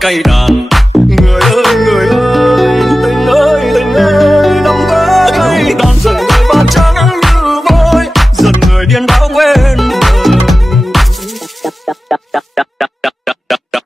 cây đàn. Người ơi người ơi, tình ơi tình ơi đóng vỡ cây đàn. Dần người ban trắng như vôi dần người điên đảo quên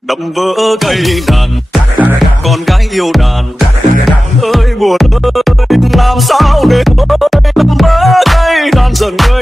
đậm vỡ cây đàn, con gái yêu đàn. Ơi, buồn ơi, làm sao để ơi đậm vỡ cây đàn. Dần người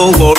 lâu một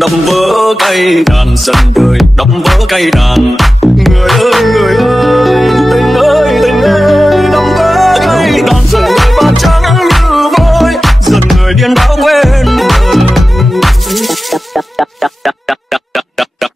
đóng vỡ cây đàn, dần đời đóng vỡ cây đàn. Người ơi người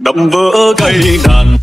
đập vỡ cây đàn.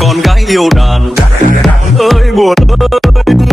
Con gái yêu đàn. Ơi buồn ơi,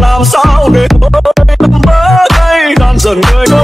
làm sao để tôi đập vỡ cây đàn, dần người ơi.